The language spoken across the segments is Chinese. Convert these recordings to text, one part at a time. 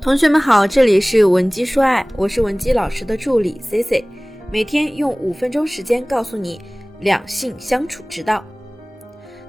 同学们好，这里是文姬说爱，我是文姬老师的助理 C C，每天用五分钟时间告诉你两性相处之道。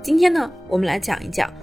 今天呢，我们来讲一讲，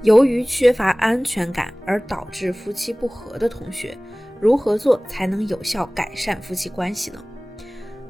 由于缺乏安全感而导致夫妻不和的同学，如何做才能有效改善夫妻关系呢？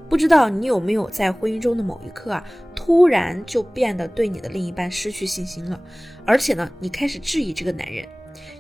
不知道你有没有在婚姻中的某一刻啊，突然就变得对你的另一半失去信心了，而且呢，你开始质疑这个男人。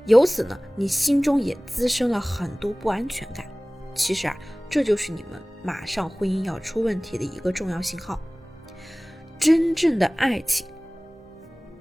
由此呢，你心中也滋生了很多不安全感。其实啊，这就是你们马上婚姻要出问题的一个重要信号。真正的爱情，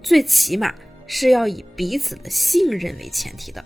最起码是要以彼此的信任为前提的。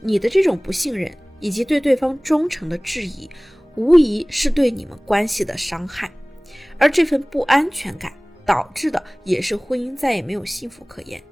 你的这种不信任以及对对方忠诚的质疑，无疑是对你们关系的伤害。而这份不安全感导致的，也是婚姻再也没有幸福可言。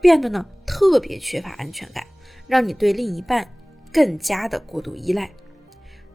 变得呢特别缺乏安全感，让你对另一半更加的过度依赖，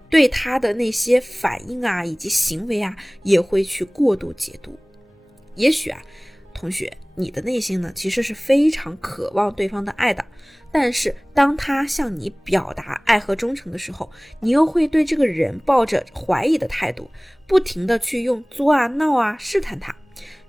对他的那些反应啊以及行为啊也会去过度解读。也许啊，同学，你的内心呢其实是非常渴望对方的爱的，但是当他向你表达爱和忠诚的时候，你又会对这个人抱着怀疑的态度，不停的去用作啊闹啊试探他，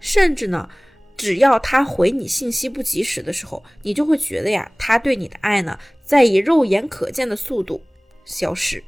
甚至呢。只要他回你信息不及时的时候，你就会觉得呀，他对你的爱呢，在以肉眼可见的速度消失，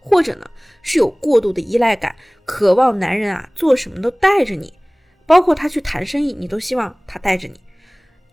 或者呢，是有过度的依赖感，渴望男人啊做什么都带着你，包括他去谈生意，你都希望他带着你；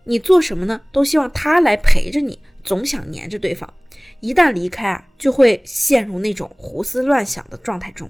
你做什么呢，都希望他来陪着你，总想黏着对方。一旦离开啊，就会陷入那种胡思乱想的状态中。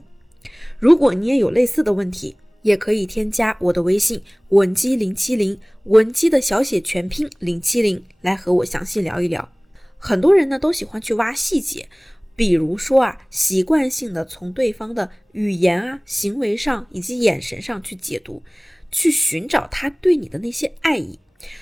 如果你也有类似的问题，也可以添加我的微信文姬零七零，文姬的小写全拼零七零，来和我详细聊一聊。很多人呢都喜欢去挖细节，比如说啊，习惯性的从对方的语言啊、行为上以及眼神上去解读，去寻找他对你的那些爱意。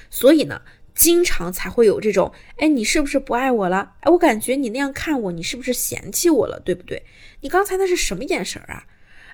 所以呢，经常才会有这种，哎，你是不是不爱我了？哎，我感觉你那样看我，你是不是嫌弃我了？对不对？你刚才那是什么眼神啊？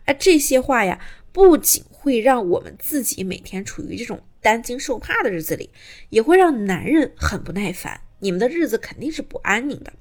哎，这些话呀。不仅会让我们自己每天处于这种担惊受怕的日子里，也会让男人很不耐烦。你们的日子肯定是不安宁的。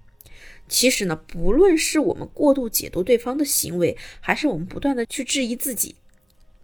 其实呢，不论是我们过度解读对方的行为，还是我们不断的去质疑自己，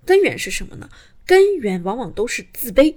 根源是什么呢？根源往往都是自卑，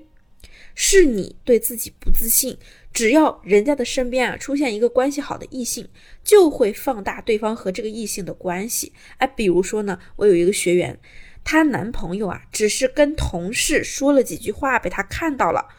是你对自己不自信。只要人家的身边啊出现一个关系好的异性，就会放大对方和这个异性的关系。哎，比如说呢，我有一个学员。她男朋友啊，只是跟同事说了几句话，被她看到了，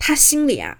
她心里啊，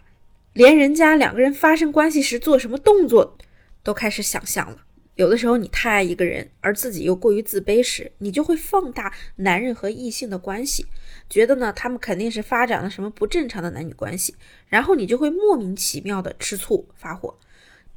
连人家两个人发生关系时做什么动作，都开始想象了。有的时候你太爱一个人，而自己又过于自卑时，你就会放大男人和异性的关系，觉得呢他们肯定是发展了什么不正常的男女关系，然后你就会莫名其妙的吃醋发火。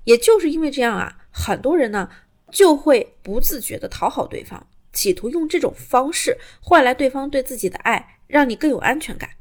也就是因为这样啊，很多人呢就会不自觉的讨好对方。企图用这种方式换来对方对自己的爱，让你更有安全感。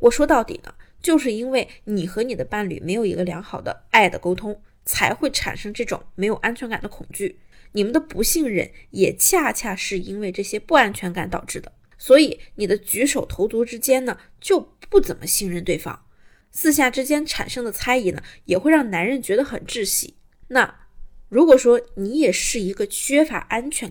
我说到底呢，就是因为你和你的伴侣没有一个良好的爱的沟通，才会产生这种没有安全感的恐惧。你们的不信任也恰恰是因为这些不安全感导致的。所以你的举手投足之间呢，就不怎么信任对方，四下之间产生的猜疑呢，也会让男人觉得很窒息。那如果说你也是一个缺乏安全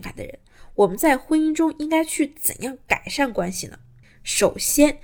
感的人，我们在婚姻中应该去怎样改善关系呢？首先，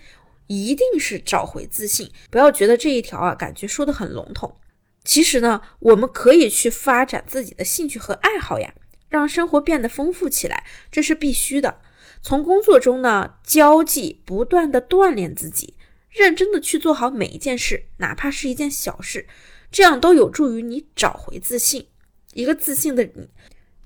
一定是找回自信。不要觉得这一条啊，感觉说的很笼统。其实呢，我们可以去发展自己的兴趣和爱好呀，让生活变得丰富起来，这是必须的。从工作中呢，交际，不断的锻炼自己，认真的去做好每一件事，哪怕是一件小事，这样都有助于你找回自信。一个自信的你。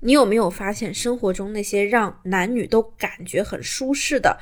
你有没有发现，生活中那些让男女都感觉很舒适的、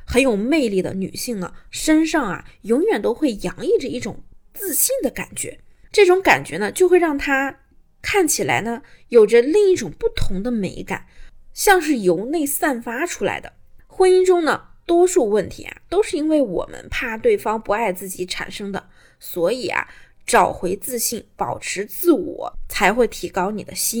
很有魅力的女性呢？身上啊，永远都会洋溢着一种自信的感觉。这种感觉呢，就会让她看起来呢，有着另一种不同的美感，像是由内散发出来的。婚姻中呢，多数问题啊，都是因为我们怕对方不爱自己产生的。所以啊，找回自信，保持自我，才会提高你的吸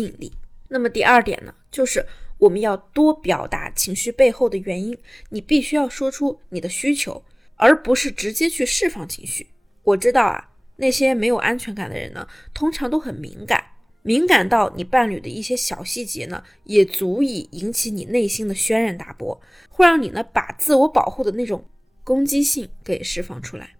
引力。那么第二点呢，就是我们要多表达情绪背后的原因。你必须要说出你的需求，而不是直接去释放情绪。我知道啊，那些没有安全感的人呢，通常都很敏感，敏感到你伴侣的一些小细节呢，也足以引起你内心的轩然大波，会让你呢把自我保护的那种攻击性给释放出来。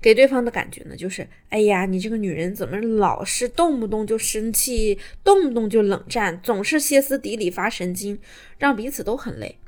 给对方的感觉呢，就是哎呀，你这个女人怎么老是动不动就生气，动不动就冷战，总是歇斯底里发神经，让彼此都很累。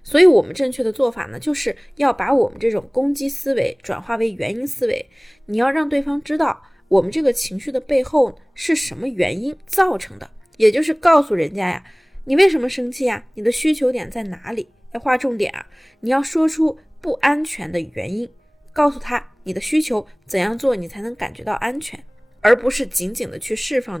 所以，我们正确的做法呢，就是要把我们这种攻击思维转化为原因思维。你要让对方知道，我们这个情绪的背后是什么原因造成的，也就是告诉人家呀，你为什么生气呀？你的需求点在哪里？要划重点啊！你要说出不安全的原因。告诉他你的需求怎样做，你才能感觉到安全，而不是仅仅的去释放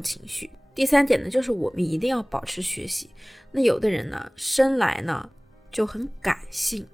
情绪。第三点呢，就是我们一定要保持学习。那有的人呢，生来呢就很感性，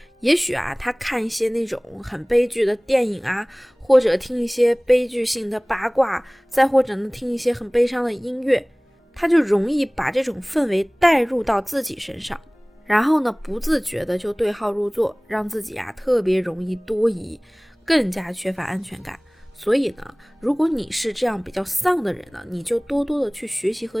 也许啊，他看一些那种很悲剧的电影啊，或者听一些悲剧性的八卦，再或者呢听一些很悲伤的音乐，他就容易把这种氛围带入到自己身上。然后呢，不自觉的就对号入座，让自己啊特别容易多疑，更加缺乏安全感。所以呢，如果你是这样比较丧的人呢，你就多多的去学习和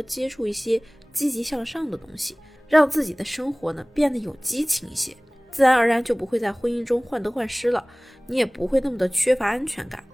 接触一些积极向上的东西，让自己的生活呢变得有激情一些，自然而然就不会在婚姻中患得患失了，你也不会那么的缺乏安全感。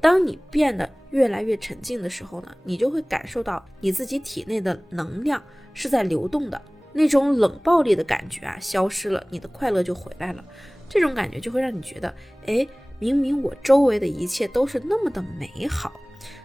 当你变得越来越沉静的时候呢，你就会感受到你自己体内的能量是在流动的。那种冷暴力的感觉啊，消失了，你的快乐就回来了。这种感觉就会让你觉得，哎，明明我周围的一切都是那么的美好。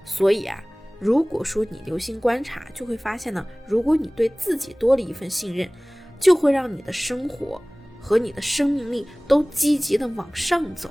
所以啊，如果说你留心观察，就会发现呢，如果你对自己多了一份信任，就会让你的生活和你的生命力都积极的往上走。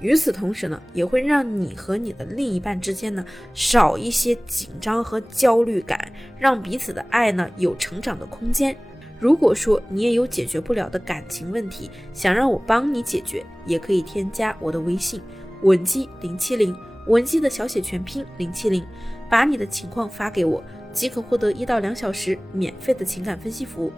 与此同时呢，也会让你和你的另一半之间呢少一些紧张和焦虑感，让彼此的爱呢有成长的空间。如果说你也有解决不了的感情问题，想让我帮你解决，也可以添加我的微信文姬零七零，文姬的小写全拼零七零，把你的情况发给我，即可获得一到两小时免费的情感分析服务。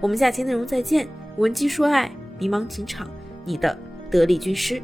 我们下期内容再见，文姬说爱，迷茫情场，你的得力军师。